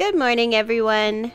Good morning, everyone.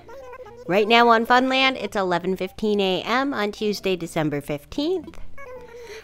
Right now on Funland, it's 11:15 a.m. on Tuesday, December 15th.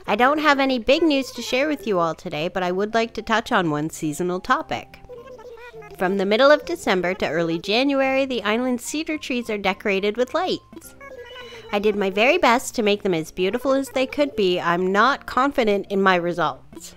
I don't have any big news to share with you all today, but I would like to touch on one seasonal topic. From the middle of December to early January, the island's cedar trees are decorated with lights. I did my very best to make them as beautiful as they could be. I'm not confident in my results.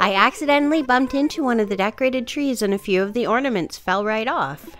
I accidentally bumped into one of the decorated trees and a few of the ornaments fell right off.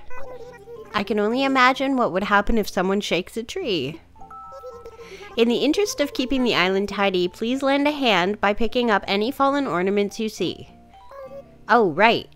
I can only imagine what would happen if someone shakes a tree. In the interest of keeping the island tidy, please lend a hand by picking up any fallen ornaments you see. Oh, right.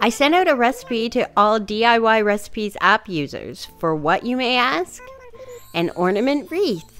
I sent out a recipe to all DIY Recipes app users for what you may ask? An ornament wreath.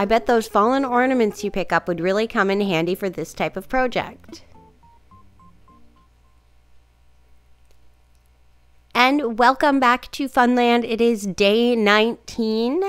I bet those fallen ornaments you pick up would really come in handy for this type of project. And welcome back to Funland. It is day 19.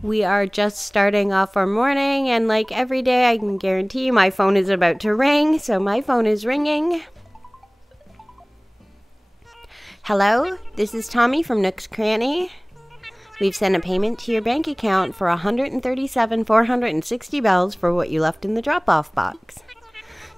We are just starting off our morning, and like every day, I can guarantee my phone is about to ring, so my phone is ringing. Hello, this is Tommy from Nook's Cranny. We've sent a payment to your bank account for 137 460 bells for what you left in the drop-off box.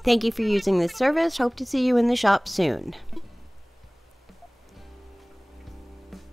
Thank you for using this service. Hope to see you in the shop soon.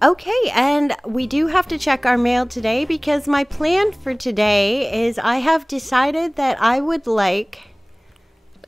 Okay, and we do have to check our mail today because my plan for today is I have decided that I would like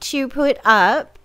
to put up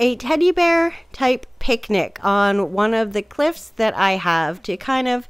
a teddy bear type picnic on one of the cliffs that I have to kind of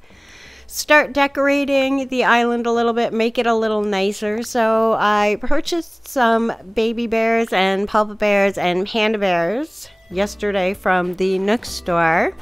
start decorating the island a little bit, make it a little nicer. So I purchased some baby bears and papa bears and panda bears yesterday from the Nook store.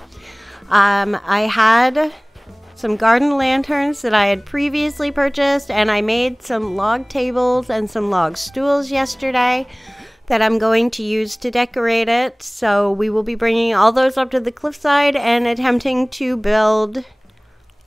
Um, I had some garden lanterns that I had previously purchased, and I made some log tables and some log stools yesterday that I'm going to use to decorate it. So we will be bringing all those up to the cliffside and attempting to build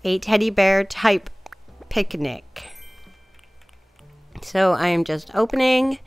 a teddy bear type picnic. So I am just opening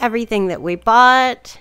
everything that we bought.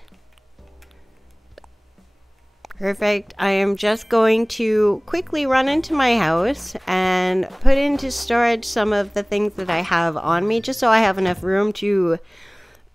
Perfect. I am just going to quickly run into my house and put into storage some of the things that I have on me just so I have enough room to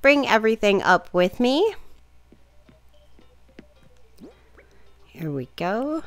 bring everything up with me. Here we go.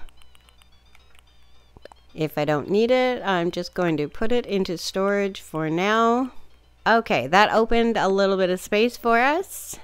If I don't need it, I'm just going to put it into storage for now. Okay, that opened a little bit of space for us.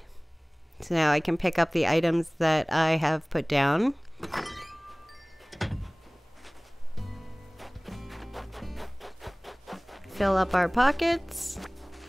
So now I can pick up the items that I have put down. Fill up our pockets.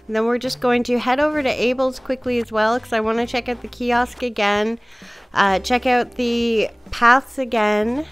And then we're just going to head over to Able's quickly as well because I want to check out the kiosk again. Uh, check out the paths again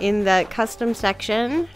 in the custom section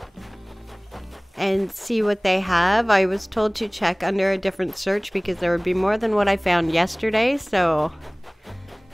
and see what they have. I was told to check under a different search because there would be more than what I found yesterday, so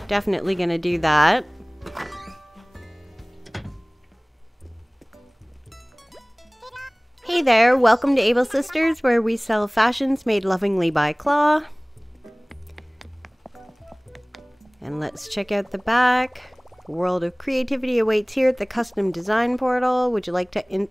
Definitely gonna do that. Hey there, welcome to Able Sisters, where we sell fashions made lovingly by Claw. And let's check out the back. World of creativity awaits here at the custom design portal. Would you like to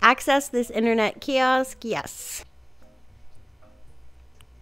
access this internet kiosk? Yes.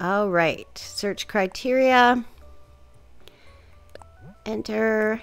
All right, search criteria enter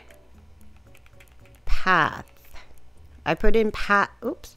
path. I put in path, oops.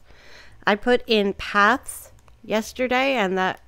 I put in paths yesterday and that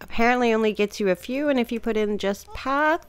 apparently only gets you a few and if you put in just path,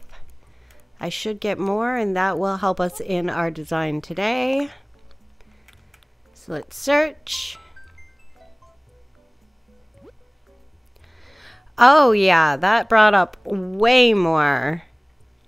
I should get more and that will help us in our design today. So let's search. Oh yeah, that brought up way more.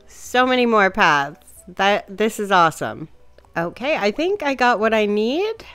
So many more paths. That this is awesome. Okay, I think I got what I need.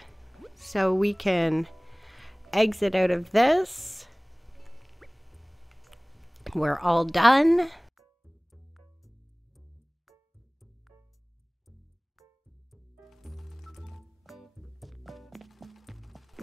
So we can exit out of this. We're all done.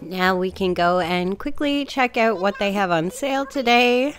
Now we can go and quickly check out what they have on sale today.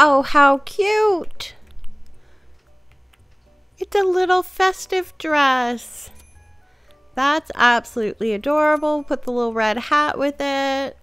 Oh, how cute! It's a little festive dress. That's absolutely adorable. Put the little red hat with it.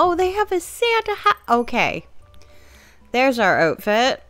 Oh, they have a Santa hat. Okay. There's our outfit.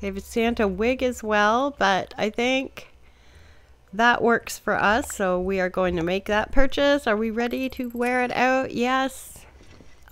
They have a Santa wig as well, but I think that works for us. So we are going to make that purchase. Are we ready to wear it out? Yes.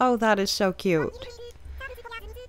Oh, that is so cute.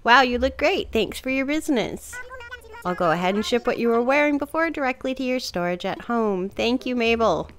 Wow, you look great. Thanks for your business. I'll go ahead and ship what you were wearing before directly to your storage at home. Thank you, Mabel.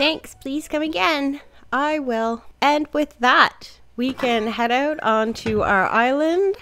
Thanks, please come again. I will. And with that, we can head out onto our island.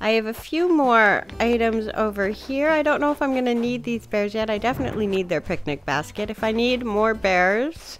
I have a few more items over here. I don't know if I'm going to need these bears yet. I definitely need their picnic basket. If I need more bears,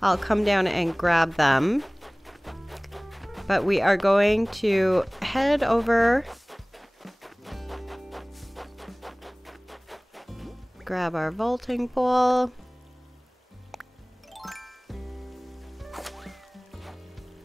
I'll come down and grab them. But we are going to head over grab our vaulting pole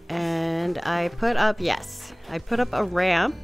and I put up yes I put up a ramp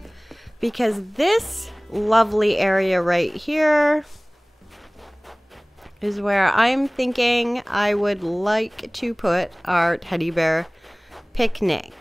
because this lovely area right here is where I'm thinking I would like to put our teddy bear picnic.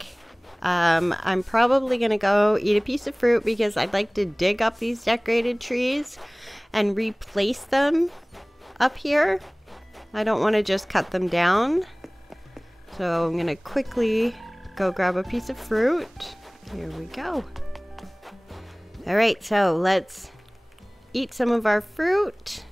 Um, I'm probably going to go eat a piece of fruit because I'd like to dig up these decorated trees and replace them up here. I don't want to just cut them down. So I'm going to quickly go grab a piece of fruit. Here we go. Alright, so let's eat some of our fruit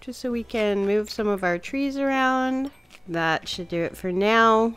just so we can move some of our trees around. That should do it for now.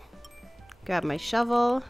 Grab my shovel.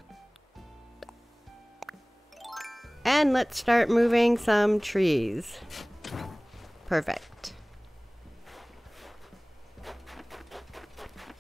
And let's start moving some trees. Perfect.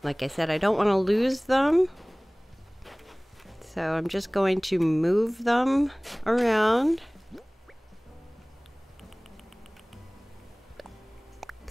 Like I said, I don't want to lose them. So I'm just going to move them around.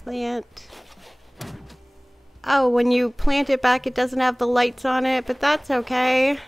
plant. Oh, when you plant it back, it doesn't have the lights on it, but that's okay.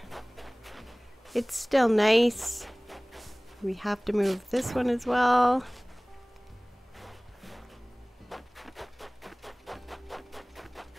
It's still nice. We have to move this one as well.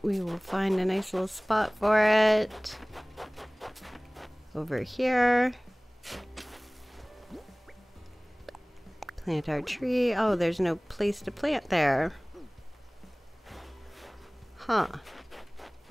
We will find a nice little spot for it. Over here. Plant our tree. Oh, there's no place to plant there. Huh.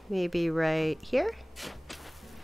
Maybe right here?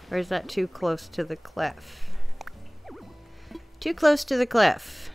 Or is that too close to the cliff? Too close to the cliff.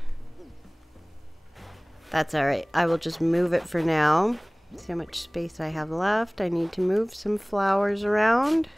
That's alright. I will just move it for now. See how much space I have left. I need to move some flowers around.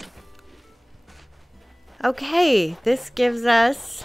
Okay, this gives us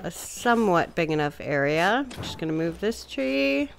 a somewhat big enough area. I'm just to move this tree.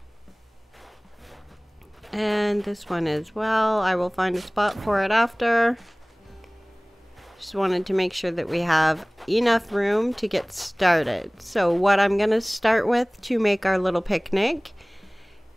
And this one as well. I will find a spot for it after. Just wanted to make sure that we have enough room to get started. So what I'm to start with to make our little picnic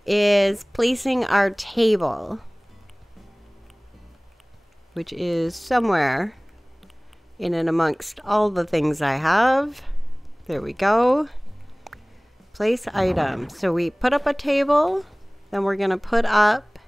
is placing our table. Which is somewhere in and amongst all the things I have. There we go. Place item. So we put up a table. Then we're going to put up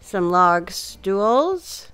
some log stools.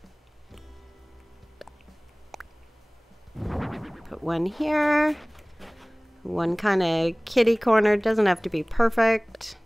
Put one here. One kind of kitty corner. Doesn't have to be perfect.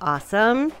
Awesome.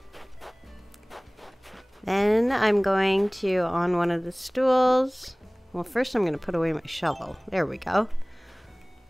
Then I'm going to, on one of the stools, well first I'm going to put away my shovel. There we go.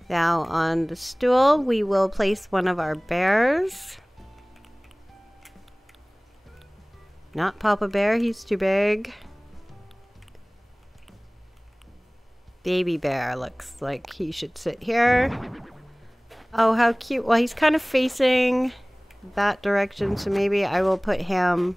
Now on the stool, we will place one of our bears. Not Papa Bear, he's too big. Baby Bear looks like he should sit here. Oh, how cute. Well, he's kind of facing that direction, so maybe I will put him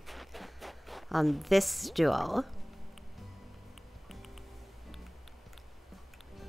on this stool.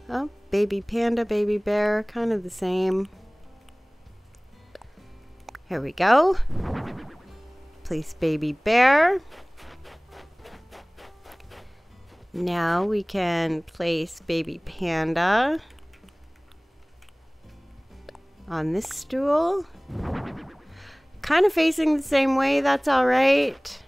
Oh, baby panda, baby bear, kind of the same. Here we go. Place baby bear. Now we can place baby panda on this stool. Kind of facing the same way, that's alright.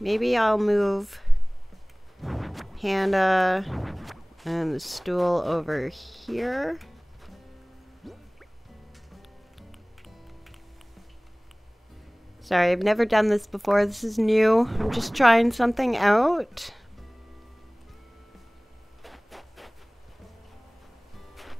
Maybe I'll move panda and the stool over here. Sorry, I've never done this before. This is new. I'm just trying something out.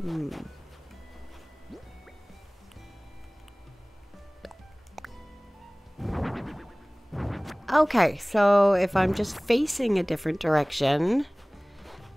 Hmm. Okay, so if I'm just facing a different direction,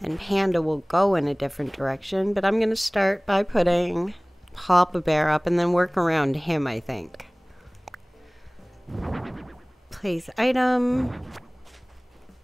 and Panda will go in a different direction, but I'm going to start by putting Papa Bear up and then work around him, I think. Place item.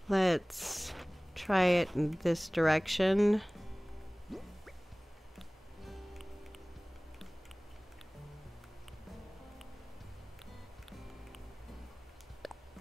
Let's try it in this direction.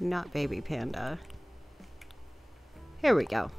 Not baby panda. Here we go.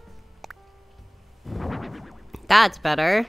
That's better.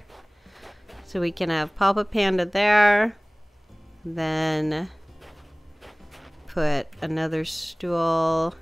So we can have Papa Panda there. Then put another stool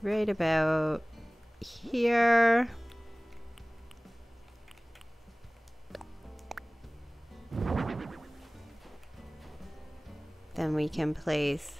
right about here. Then we can place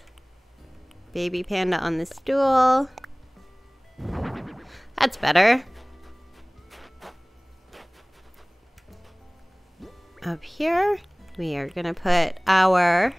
baby panda on the stool. That's better. Up here, we are going to put our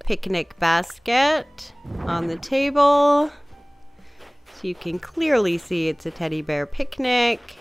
picnic basket on the table. So you can clearly see it's a teddy bear picnic.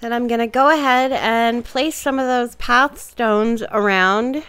Then I'm going to go ahead and place some of those path stones around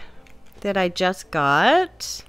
that I just got.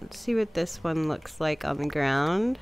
Let's see what this one looks like on the ground.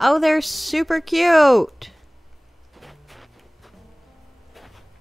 Oh, they're super cute.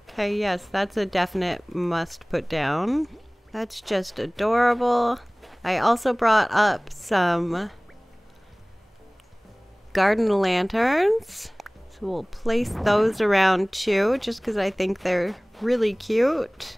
Okay, yes, that's a definite must put down. That's just adorable. I also brought up some garden lanterns. So we'll place those around too, just because I think they're really cute.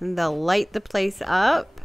And they'll light the place up.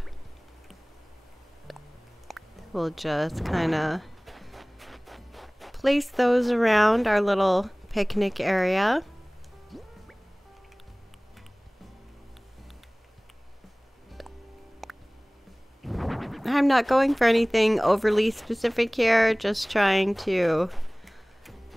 We'll just kind of place those around our little picnic area. I'm not going for anything overly specific here, just trying to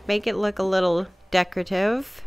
make it look a little decorative.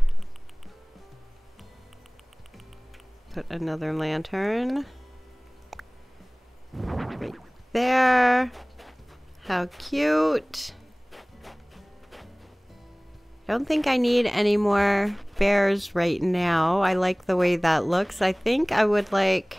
Put another lantern right there. How cute. I don't think I need any more bears right now. I like the way that looks. I think I would like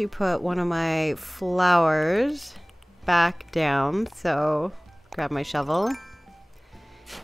to put one of my flowers back down. So grab my shovel,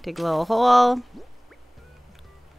dig a little hole,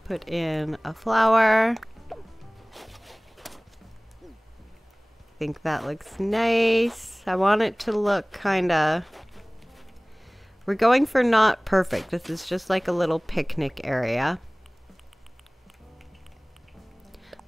put in a flower. think that looks nice. I want it to look kind of we're going for not perfect. This is just like a little picnic area.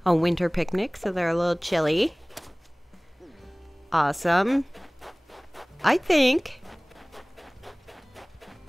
A winter picnic, so they're a little chilly. Awesome. I think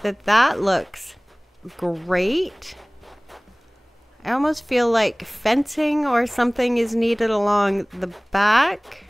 that that looks great. I almost feel like fencing or something is needed along the back.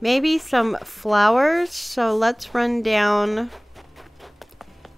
Maybe some flowers. So let's run down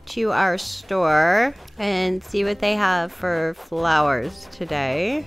to our store and see what they have for flowers today.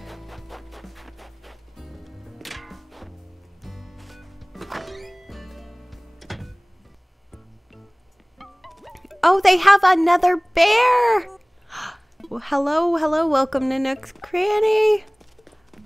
Oh, they have another bear! Well, hello, hello, welcome to Nook's Cranny.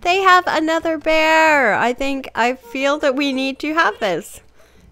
They have another bear. I think, I feel that we need to have this.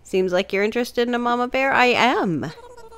Seems like you're interested in a mama bear. I am.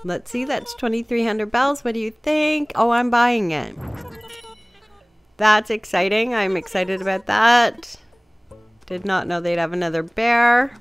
Let's see, that's 2,300 bells. What do you think? Oh, I'm buying it. That's exciting. I'm excited about that. Did not know they'd have another bear.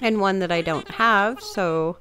And one that I don't have, so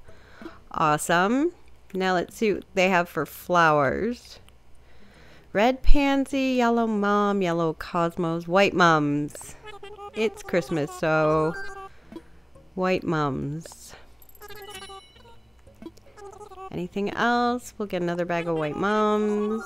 awesome. Now let's see what they have for flowers. Red pansy, yellow mum, yellow cosmos, white mums. It's Christmas, so white mums. Anything else? We'll get another bag of white mums.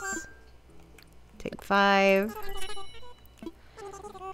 Take five.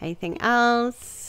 Anything else?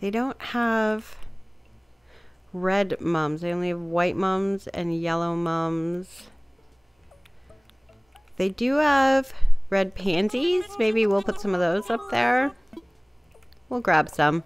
They don't have red mums. They only have white mums and yellow mums. They do have red pansies. Maybe we'll put some of those up there. We'll grab some.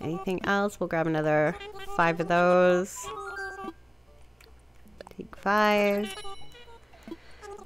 Anything else? We'll grab another five of those. Take five.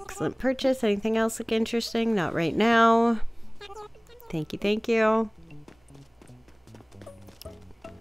Excellent purchase. Anything else look interesting? Not right now. Thank you, thank you.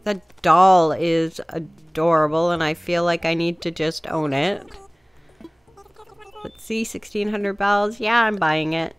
The doll is adorable and I feel like I need to just own it. Let's see, 1600 bells. Yeah, I'm buying it.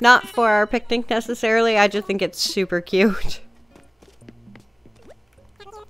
Not for our picnic necessarily, I just think it's super cute.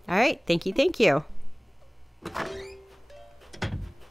Alright, thank you, thank you.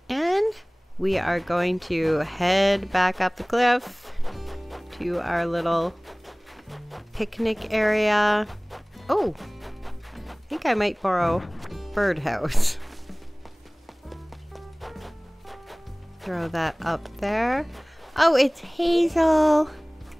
And we are going to head back up the cliff to our little picnic area. Oh, I think I might borrow birdhouse. Throw that up there. Oh, it's Hazel.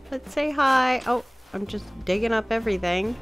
Let's say hi. Oh, I'm just digging up everything.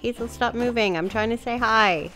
Hazel, stop moving. I'm trying to say hi.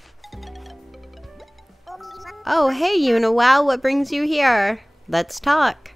Oh, hey, Uniwow. What brings you here? Let's talk.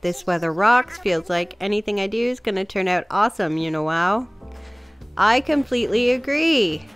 This weather rocks. Feels like anything I do is to turn out awesome, uni-wow. I completely agree.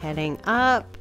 Heading up.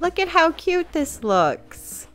Look at how cute this looks.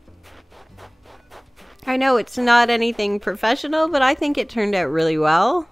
I know it's not anything professional, but I think it turned out really well.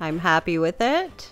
I'm happy with it.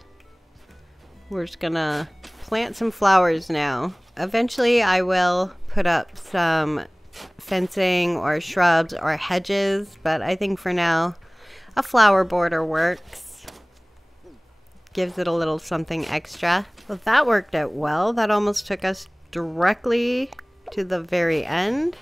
We're just gonna plant some flowers now. Eventually I will put up some fencing or shrubs or hedges, but I think for now a flower border works. Gives it a little something extra. Well, that worked out well. That almost took us directly to the very end.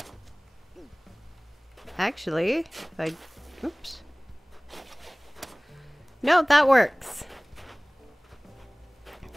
Actually, I... Oops. No, that works.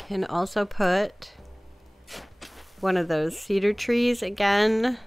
Can also put one of those cedar trees again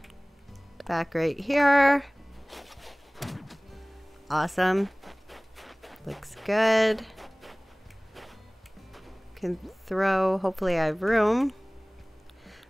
back right here. Awesome. Looks good. Can throw, hopefully I have room.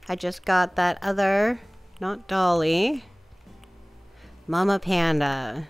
I just got that other, not Dolly, Mama Panda.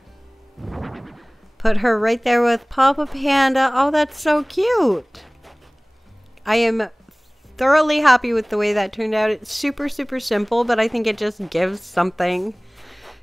Put her right there with Papa Panda. Oh, that's so cute. I am thoroughly happy with the way that turned out. It's super, super simple, but I think it just gives something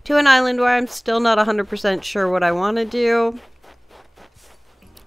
to an island where I'm still not 100% sure what I want to do.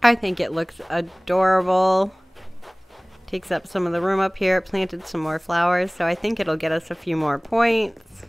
I think it looks adorable. Takes up some of the room up here. Planted some more flowers, so I think it'll get us a few more points.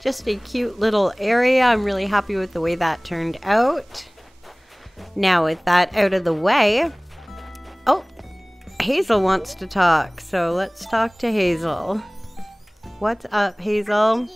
Just a cute little area. I'm really happy with the way that turned out. Now with that out of the way, Hazel wants to talk, so let's talk to Hazel. What's up, Hazel?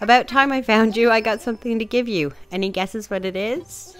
About time I found you, I got something to give you. Any guesses what it is?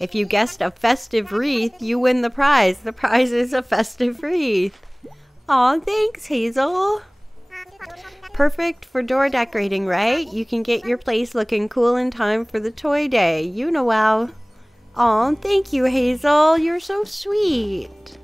If you guessed a festive wreath, you win the prize. The prize is a festive wreath. Aw, thanks, Hazel. Perfect for door decorating, right? You can get your place looking cool in time for the toy day. Uni-wow. Aw, thank you, Hazel. You're so sweet.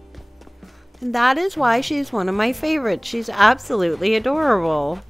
And that is why she's one of my favorites. She's absolutely adorable.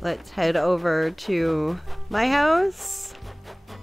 Let's head over to my house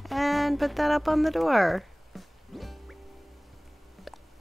and put that up on the door.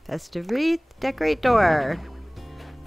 Festive wreath, decorate door.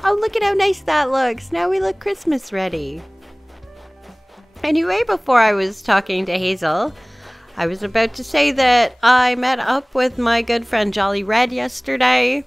Oh, look at how nice that looks. Now we look Christmas ready. Anyway, before I was talking to Hazel, I was about to say that I met up with my good friend Jolly Redd yesterday,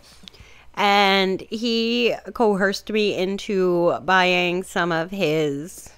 and he coerced me into buying some of his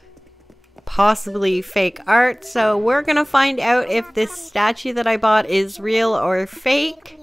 possibly fake art. So we're going to find out if this statue that I bought is real or fake.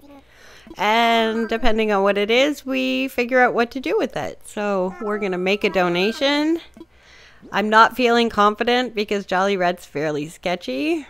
And depending on what it is, we figure out what to do with it. So we're going to make a donation. I'm not feeling confident because Jolly Redd's fairly sketchy.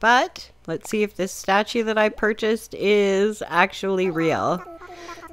But let's see if this statue that I purchased is actually real.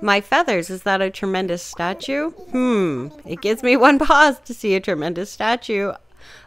My feathers, is that a tremendous statue? Hmm, it gives me one pause to see a tremendous statue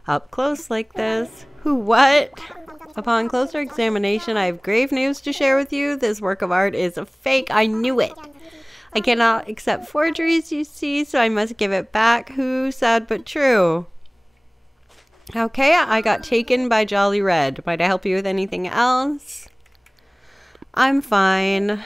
up close like this. Who, what? Upon closer examination, I have grave news to share with you. This work of art is a fake. I knew it. I cannot accept forgeries, you see, so I must give it back. Who sad but true? Okay, I got taken by Jolly Redd. Might I help you with anything else? I'm fine.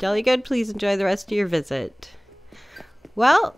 Jolly good, please enjoy the rest of your visit. Well,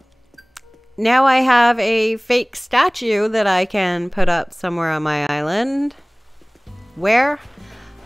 now I have a fake statue that I can put up somewhere on my island. Where?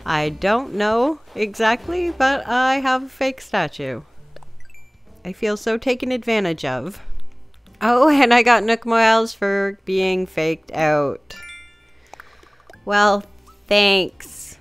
I don't know exactly, but I have a fake statue. I feel so taken advantage of. Oh, and I got Nook Miles for being faked out. Well, thanks.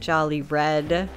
Jolly Redd.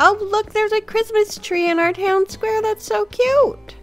Oh, look, there's a Christmas tree in our town square. That's so cute.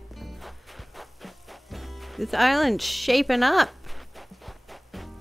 This island's shaping up.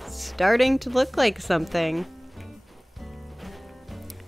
Starting to look like something.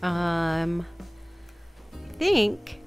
Um, I think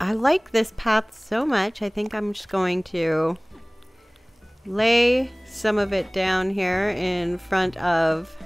I like this path so much. I think I'm just going to lay some of it down here in front of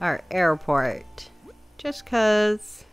our airport. Just because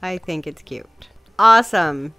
I think it's cute. Awesome.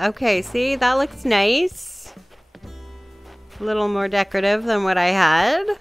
Okay, see, that looks nice. A little more decorative than what I had.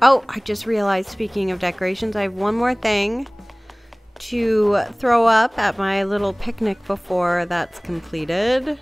Oh, I just realized, speaking of decorations, I have one more thing to throw up at my little picnic before that's completed.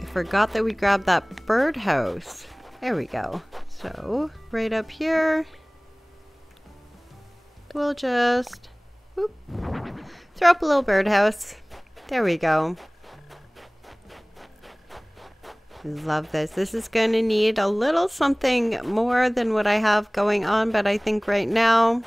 I forgot that we grabbed that birdhouse. There we go. So, right up here, we'll just whoop, throw up a little birdhouse. There we go. Love this. This is going to need a little something more than what I have going on, but I think right now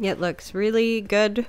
it looks really good.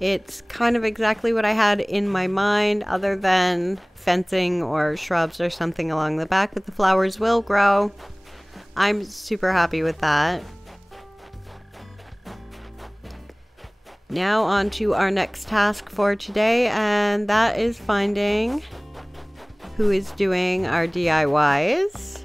It's kind of exactly what I had in my mind other than fencing or shrubs or something along the back, but the flowers will grow. I'm super happy with that. Now on to our next task for today, and that is finding who is doing our DIYs.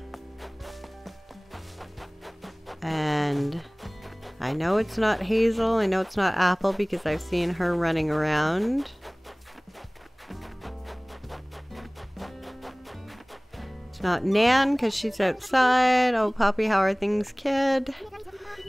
And I know it's not Hazel, I know it's not Apple because I've seen her running around. It's not Nan because she's outside. Oh, Poppy, how are things, kid?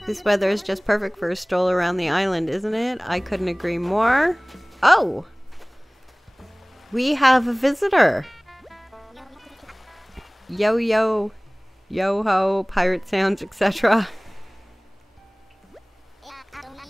This weather is just perfect for a stroll around the island, isn't it? I couldn't agree more. Oh! We have a visitor! Yo yo, yo ho, pirate sounds, etc.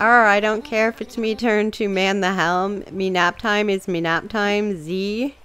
Arr, I don't care if it's me turn to man the helm. Me nap time is me nap time. Z.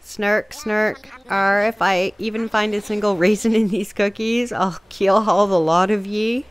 Snark, snark. Arr, if I even find a single raisin in these cookies, I'll kill all the lot of ye.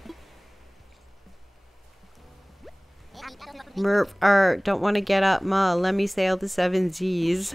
Merp, arr, don't want to get up, ma. Let me sail the seven Z's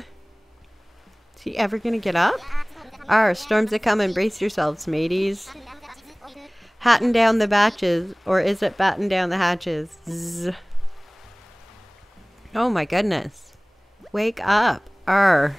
Is he ever gonna get up? Arr, storms are coming. Brace yourselves, mateys. Hatting down the batches. Or is it batten down the hatches? Zzz. Oh my goodness. Wake up. Arr.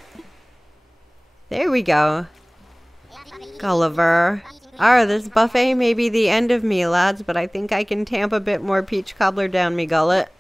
There we go. Gulliver. Arr, this buffet may be the end of me, lads, but I think I can tamp a bit more peach cobbler down me gullet.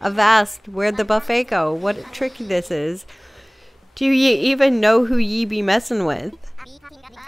Avast, where'd the buffet go? What a trick this is. Do ye even know who ye be messin' with?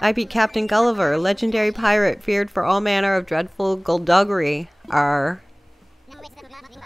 I beat Captain Gulliver, legendary pirate feared for all manner of dreadful gulduggery. Arr.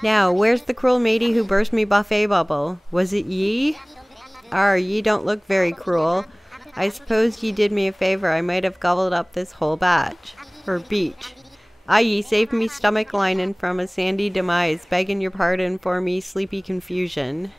Now, where's the cruel matey who burst me buffet bubble? Was it ye? Ar, ye don't look very cruel. I suppose ye did me a favor. I might have gobbled up this whole batch. Or beach. Ah, ye saved me stomach lining from a sandy demise, begging your pardon for me sleepy confusion.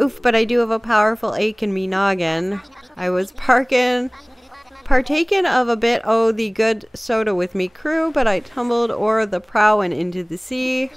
Oof, but I do have a powerful ache in me noggin. I was parking, partaken of a bit o' the good soda with me crew, but I tumbled o'er the prow and into the sea.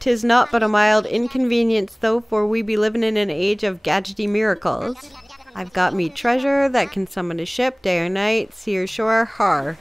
'Tis not but a mild inconvenience, though, for we be living in an age of gadgety miracles. I've got me treasure that can summon a ship day or night, sea or shore, har.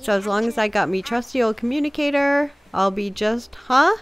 So as long as I got me trusty old communicator, I'll be just, huh?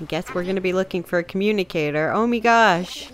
I guess we're gonna be looking for a communicator. Oh my gosh.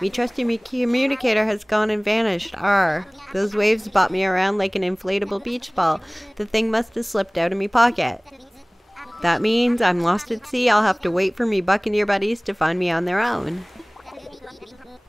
Me trusty me communicator has gone and vanished. R. Those waves bought me around like an inflatable beach ball. The thing must have slipped out of me pocket. That means I'm lost at sea. I'll have to wait for me buccaneer buddies to find me on their own.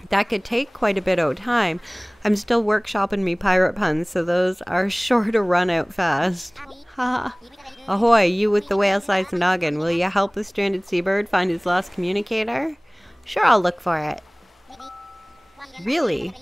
That could take quite a bit of time. I'm still workshopping me pirate puns, so those are sure to run out fast. Ha! Ahoy, you with the whale-sized noggin. Will you help the stranded seabird find his lost communicator? Sure, I'll look for it. Really?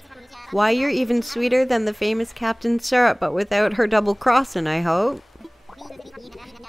Why, you're even sweeter than the famous Captain Syrup, but without her double crossing, I hope.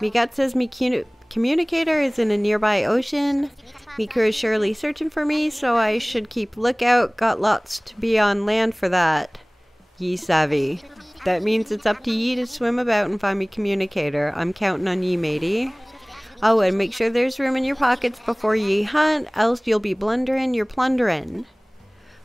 Me says me communicator is in a nearby ocean. Me is surely searching for me, so I should keep lookout. Got lots to be on land for that. Ye savvy. That means it's up to ye to swim about and find me communicator. I'm counting on ye, matey. Oh, and make sure there's room in your pockets before ye hunt, else you'll be blundering your plundering.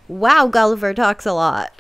Wow, Gulliver talks a lot.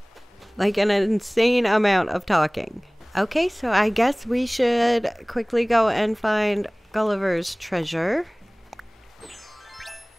like an insane amount of talking. Okay, so I guess we should quickly go and find Gulliver's treasure.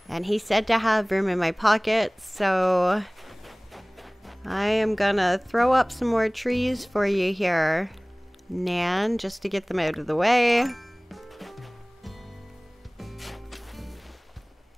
And he said to have room in my pocket, so I am gonna throw up some more trees for you here, Nan, just to get them out of the way.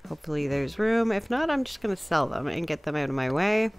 Hopefully there's room. If not, I'm just to sell them and get them out of my way.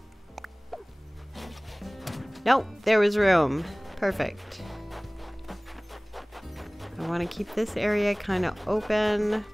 Nope, there was room. Perfect. I want to keep this area kind of open.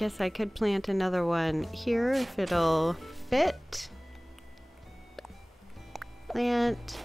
Guess I could plant another one here if it'll fit. Plant.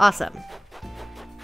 Awesome.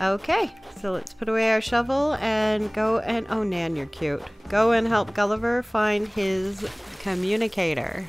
Okay, so let's put away our shovel and go and... Oh, Nan, you're cute. Go and help Gulliver find his communicator.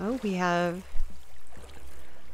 Oh, we have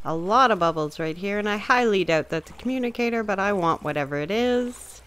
a lot of bubbles right here, and I highly doubt that's a communicator, but I want whatever it is.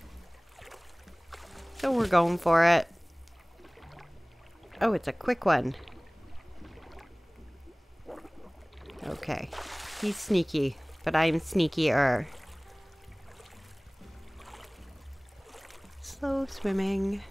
So we're going for it. Oh, it's a quick one. Okay. He's sneaky, but I'm sneakier. Slow swimming.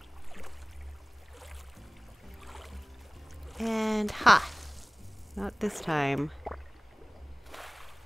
And ha! Not this time.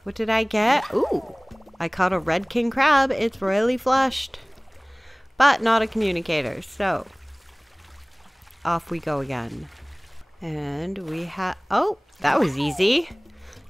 What did I get? Ooh! I caught a red king crab. It's royally flushed. But not a communicator, so... Off we go again. And we have... Oh! That was easy.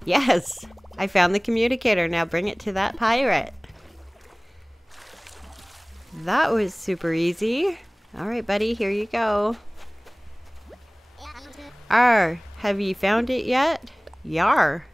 Yes, I found the communicator. Now bring it to that pirate. That was super easy. All right, buddy, here you go. R, have you found it yet? Yar.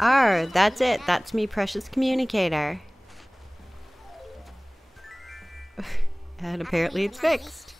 R, that's it. That's me precious communicator. and apparently it's fixed.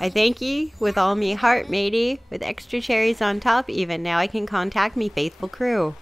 I thank ye with all me heart, matey, with extra cherries on top even. Now I can contact me faithful crew.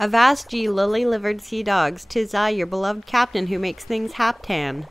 Avast ye lily-livered sea dogs, tis I, your beloved captain, who makes things haptan.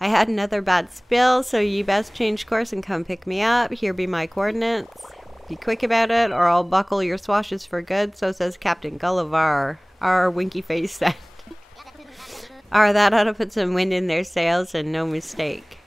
I had another bad spill, so ye best change course and come pick me up. Here be my coordinates. Be quick about it, or I'll buckle your swashes for good, so says Captain Gulliver. Our winky face said. Are that ought to put some wind in their sails and no mistake.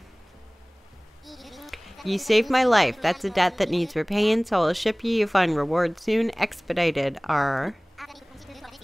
You saved my life. That's a debt that needs repaying, so I'll ship you. You find reward soon. Expedited. R.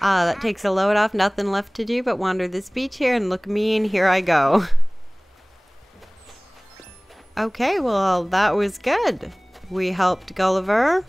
Ah, that takes a load off. Nothing left to do but wander this beach here and look mean. Here I go. Okay, well, that was good. We helped Gulliver.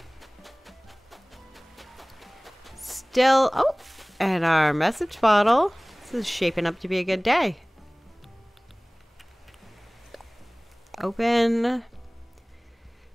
Still, oh, and our message bottle. This is shaping up to be a good day. Open.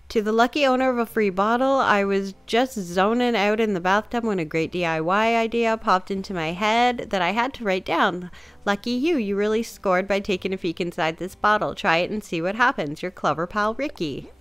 To the lucky owner of a free bottle, I was just zoning out in the bathtub when a great DIY idea popped into my head that I had to write down. Lucky you, you really scored by taking a peek inside this bottle. Try it and see what happens. Your clever pal Ricky.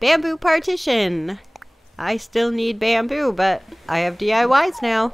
Bamboo partition. I still need bamboo, but I have DIYs now.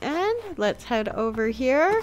And let's head over here,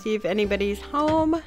see if anybody's home.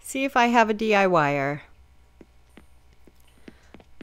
See if I have a DIYer.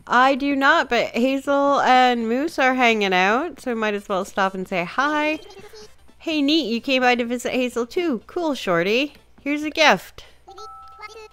I do not, but Hazel and Moose are hanging out, so might as well stop and say hi. Hey, neat, you came by to visit Hazel too. Cool, Shorty. Here's a gift.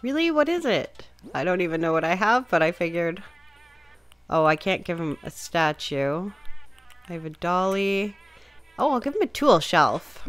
Really? What is it? I don't even know what I have, but I figured... Oh, I can't give him a statue. I have a dolly. Oh, I'll give him a tool shelf.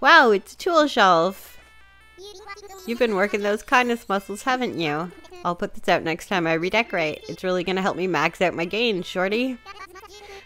Wow, it's a tool shelf. You've been working those kindness muscles, haven't you? I'll put this out next time I redecorate. It's really going to help me max out my gains, shorty.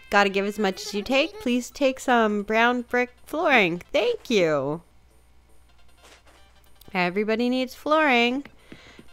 Gotta give as much as you take. Please take some brown brick flooring. Thank you. Everybody needs flooring.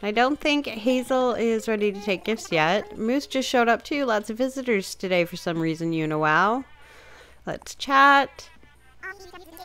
I don't think Hazel is ready to take gifts yet. Moose just showed up too. Lots of visitors today for some reason, uni-wow. Let's chat.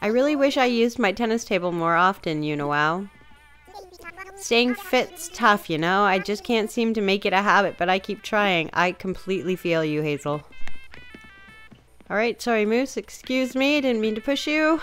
I really wish I used my tennis table more often, uni-wow. Staying fit's tough, you know? I just can't seem to make it a habit, but I keep trying. I completely feel you, Hazel. Alright, sorry, Moose. Excuse me. Didn't mean to push you.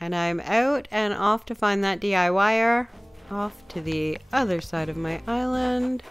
And I'm out and off to find that DIYer. Off to the other side of my island.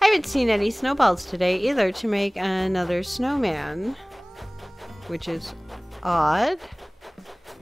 I haven't seen any snowballs today either to make another snowman. Which is odd.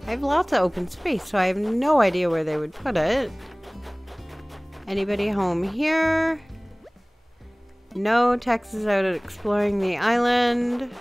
I have lots of open space, so I have no idea where they would put it. Anybody home here? No, Tex is out exploring the island,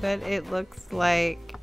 but it looks like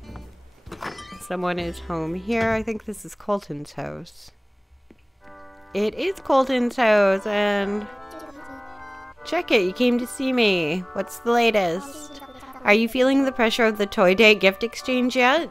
someone is home here. I think this is Colton's house. It is Colton's house, and check it, you came to see me. What's the latest? Are you feeling the pressure of the Toy Day gift exchange yet?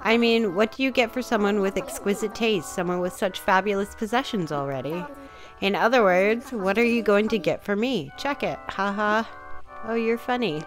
I mean, what do you get for someone with exquisite taste, someone with such fabulous possessions already? In other words, what are you going to get for me? Check it. Haha. oh, you're funny.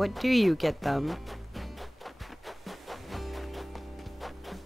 What do you get them?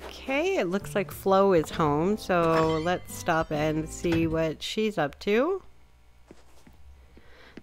Okay, it looks like Flo is home, so let's stop and see what she's up to.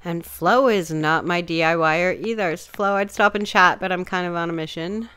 And Flo is not my DIYer either. Flo, I'd stop and chat, but I'm kind of on a mission.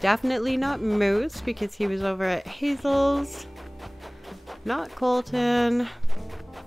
Definitely not Moose because he was over at Hazel's. Not Colton.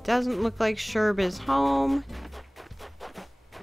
Doesn't look like Sherb is home.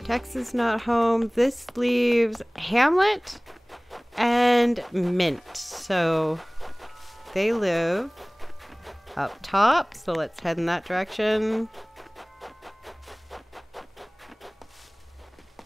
Tex is not home. This leaves Hamlet and Mint. So they live up top. So let's head in that direction.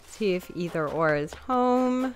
See if either or is home.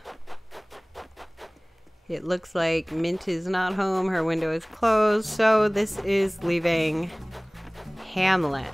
It looks like Mint is not home. Her window is closed. So this is leaving Hamlet.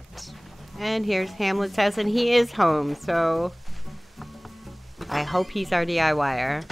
And here's Hamlet's house, and he is home. So I hope he's our DIYer.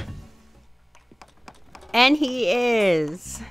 And he is.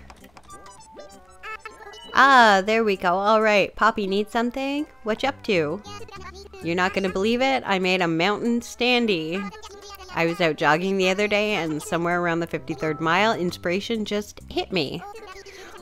Ah, there we go. All right. Poppy needs something? What you up to? You're not to believe it. I made a mountain standee. I was out jogging the other day and somewhere around the 53rd mile, inspiration just hit me.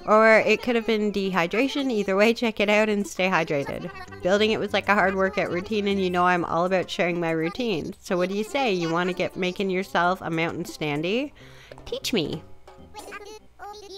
Or it could have been dehydration. Either way, check it out and stay hydrated. Building it was like a hard workout routine, and you know I'm all about sharing my routine. So what do you say? You want to get making yourself a mountain standee? Teach me.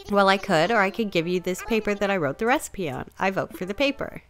Well, I could, or I could give you this paper that I wrote the recipe on. I vote for the paper.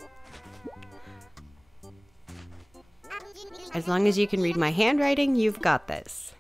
As long as you can read my handwriting, you've got this.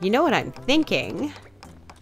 You know what I'm thinking?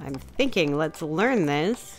I'm thinking let's learn this.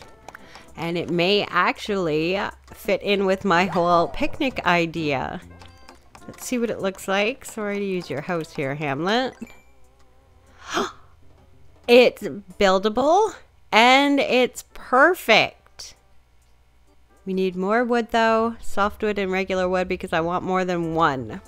And it may actually fit in with my whole picnic idea. Let's see what it looks like. Sorry to use your house here, Hamlet. it's buildable and it's perfect. We need more wood though, softwood and regular wood because I want more than one.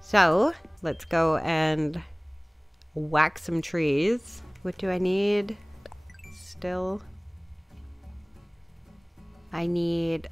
So let's go and whack some trees. What do I need? Still. I need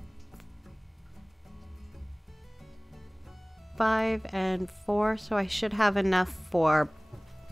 five and four, so I should have enough for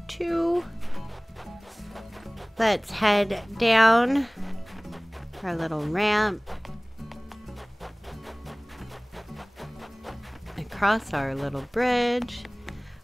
two. Let's head down our little ramp. Across our little bridge.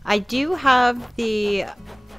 I do have the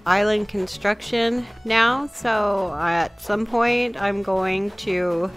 island construction now, so at some point I'm going to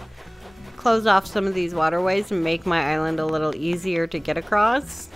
close off some of these waterways and make my island a little easier to get across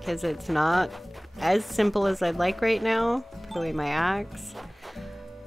because it's not as simple as I'd like right now. Put away my axe.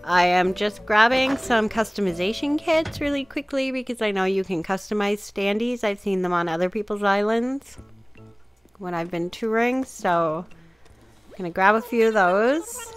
I am just grabbing some customization kits really quickly because I know you can customize standees. I've seen them on other people's islands when I've been touring, so I'm gonna grab a few of those.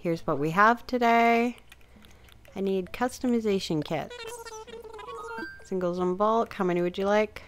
Here's what we have today. I need customization kits. Singles and bulk. How many would you like?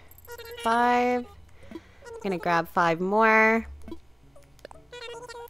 Five. I'm gonna grab five more.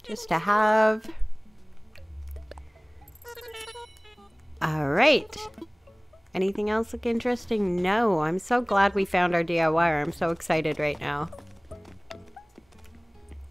Just to have. Alright. Anything else look interesting? No. I'm so glad we found our DIYer. I'm so excited right now.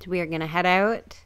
So we are gonna head out.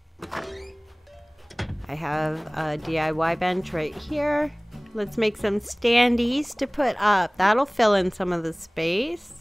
I have a DIY bench right here. Let's make some standees to put up. That'll fill in some of the space.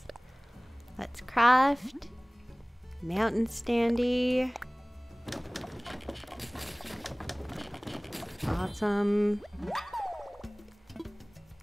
Let's craft. Mountain standee. Awesome.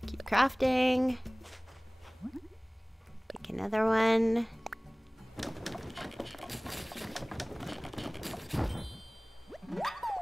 Keep crafting. Make another one.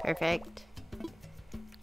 Perfect.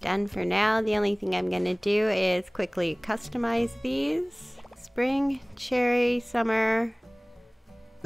Done for now. The only thing I'm going to do is quickly customize these. Spring, cherry, summer,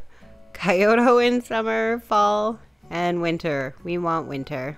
Kyoto in summer, fall, and winter. We want winter.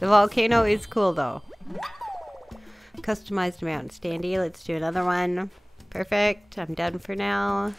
The volcano is cool though. Customized mountain standee. Let's do another one. Perfect. I'm done for now.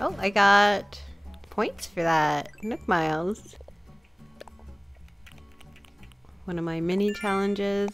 Oh, I got points for that. Nook Miles. One of my mini challenges.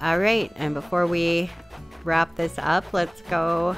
Alright, and before we wrap this up, let's go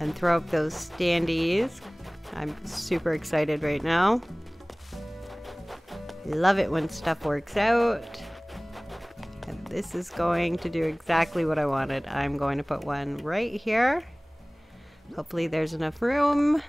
and throw up those standees. I'm super excited right now. Love it when stuff works out. This is going to do exactly what I wanted. I'm going to put one right here. Hopefully there's enough room.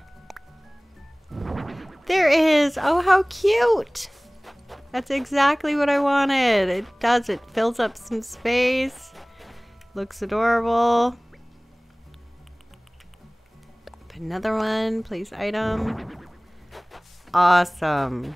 There is! Oh, how cute! That's exactly what I wanted. It does. It fills up some space. Looks adorable. Another one. Place item. Awesome.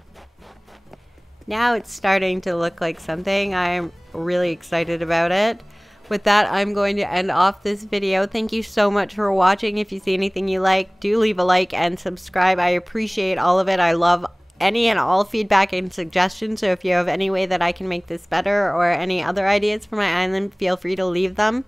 Now it's starting to look like something. I'm really excited about it. With that, I'm going to end off this video. Thank you so much for watching. If you see anything you like, do leave a like and subscribe. I appreciate all of it. I love any and all feedback and suggestions. So if you have any way that I can make this better or any other ideas for my island, feel free to leave them.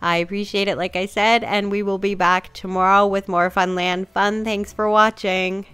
I appreciate it, like I said, and we will be back tomorrow with more Funland fun. Thanks for watching.